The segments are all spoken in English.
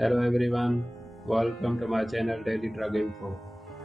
Hello everyone, welcome to my channel Daily Drug Info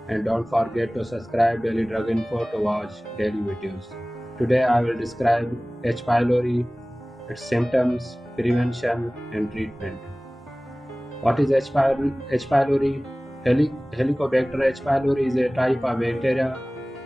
and don't forget to subscribe Daily Drug Info to watch daily videos. Today I will describe H. pylori, its symptoms, prevention and treatment. What is H. pylori? Helicobacter H. pylori is a type of bacteria.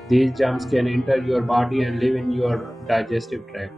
These germs can enter your body and live in your digestive tract.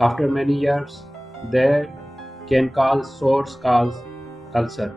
After many years, they can cause sores, cause ulcer.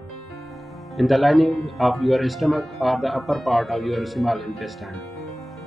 In the lining of your stomach or the upper part of your small intestine.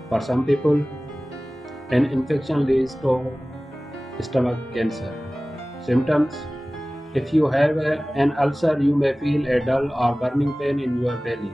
For some people, an infection leads to stomach cancer. Symptoms if you have an ulcer, you may feel a dull or burning pain in your belly.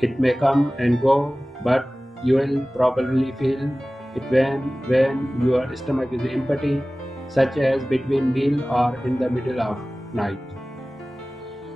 It may come and go, but you will probably feel it when, when your stomach is empty, such as between meal or in the middle of night.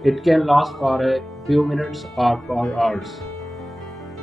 It can last for a few minutes or for hours.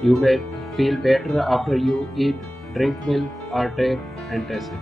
You may feel better after you eat, drink milk, or take antacid.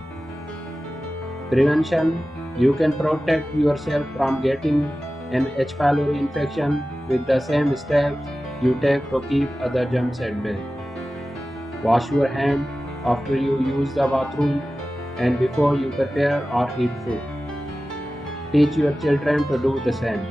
Prevention you can protect yourself from getting an H. pylori infection with the same steps you take to keep other germs at bay. Wash your hands after you use the bathroom and before you prepare or eat food. Teach your children to do the same.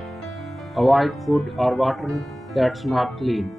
Avoid food or water that's not clean.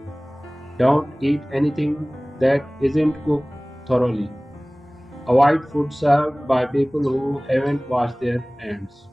Don't eat anything that isn't cooked thoroughly. Avoid food served by people who haven't washed their hands.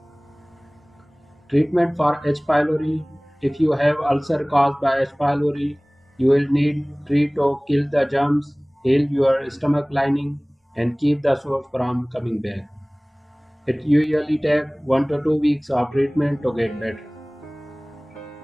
Treatment for H. pylori If you have ulcer caused by H. pylori, you will need treat to kill the germs, heal your stomach lining, and keep the sores from coming back. It usually takes 1 to 2 weeks of treatment to get better.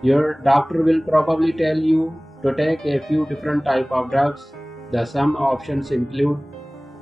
Your doctor will probably tell you to take a few different type of drugs. The some options include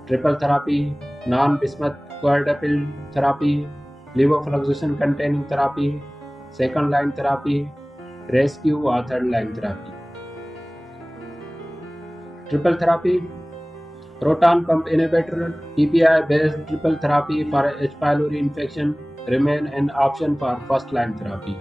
triple therapy, non-bismuth quadruple therapy, levofloxacin containing therapy, second line therapy, rescue or third line therapy. Triple therapy, proton pump inhibitor, PPI based triple therapy for H. pylori infection remain an option for first line therapy.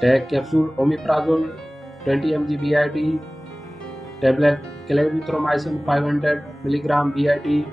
Take capsule omeprazole 20 mg BID, tablet clarithromycin 500 mg BID,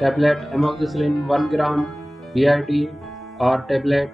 tablet amoxicillin 1 gram BID or tablet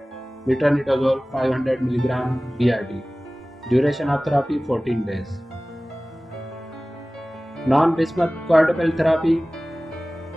metronidazole 500 mg BID. Duration of therapy 14 days. Non-bismuth quadruple therapy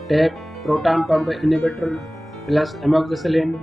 take proton pump inhibitor plus amoxicillin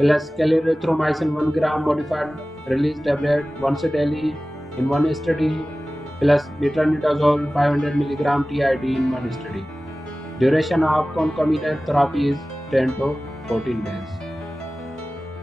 plus clarithromycin 1 gram modified release tablet once daily in one study plus metronidazole 500 mg TID in one study. Duration of concomitant therapy is 10 to 14 days.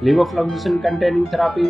Levofloxacin containing therapy.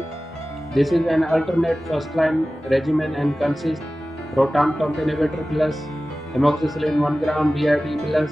This is an alternate first line regimen and consists proton pump inhibitor plus amoxicillin 1 gram BID plus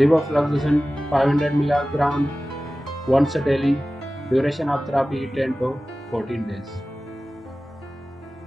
levofloxacin 500 mg once a daily. Duration of therapy 10 to 14 days.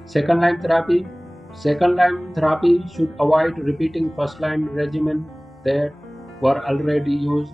Second line therapy Second line therapy should avoid repeating first line regimen that were already used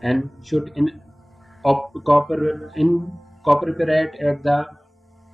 and should in, incorporate at the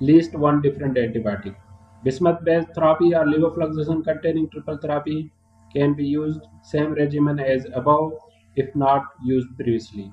least one different antibiotic. Bismuth based therapy or levofloxacin containing triple therapy can be used same regimen as above if not used previously.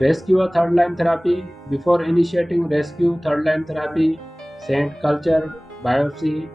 Rescue third line therapy. Before initiating rescue third line therapy, send culture biopsy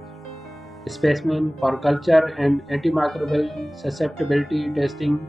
specimen for culture and antimicrobial susceptibility testing.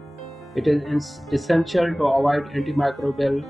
It is essential to avoid antimicrobial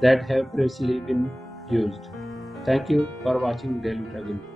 that have previously been used. Thank you for watching Daily Drug Info.